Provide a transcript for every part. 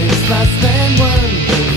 It's less than one.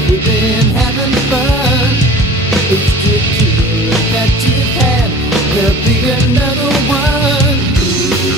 We've been having fun. It's good to that you've had. There'll be another one.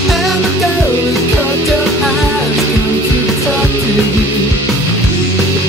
And the girl who caught your eyes to talk to you.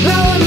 No one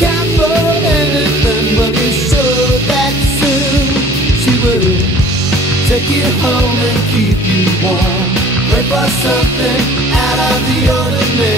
count for anything, but be sure that soon she will take you home and keep you warm. Pray for something out of the ordinary.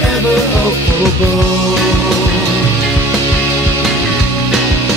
Ever hopeful.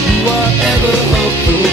You are ever hopeful.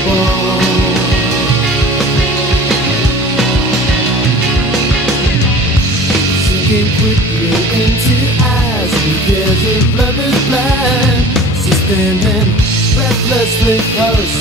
Sinking quickly into eyes, because your blood is blind. She's standing breathlessly close,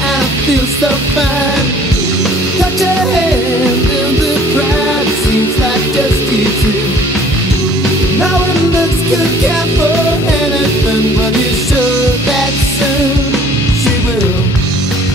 I feel so fine. Touch her hand in the crowd, seems like just you two. Could count for anything, but you sure that soon she will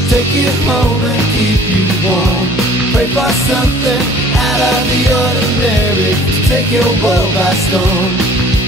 take you home and keep you warm. Pray for something out of the ordinary to take your world by storm.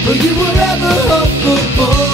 Will you were ever hopeful for?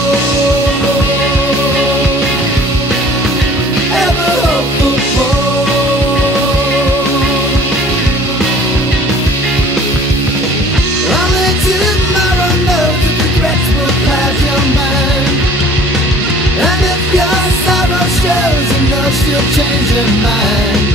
Know she'll change her mind.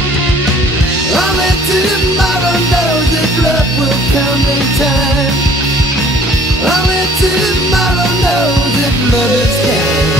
Only tomorrow knows if love will come in time. Only tomorrow knows if love is kind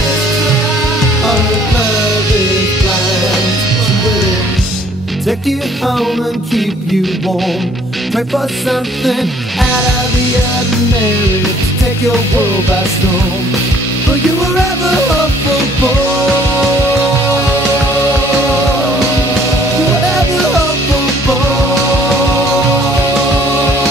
or love is blind. She will take you home and keep you warm. Pray for something out of the ordinary to take your world by storm.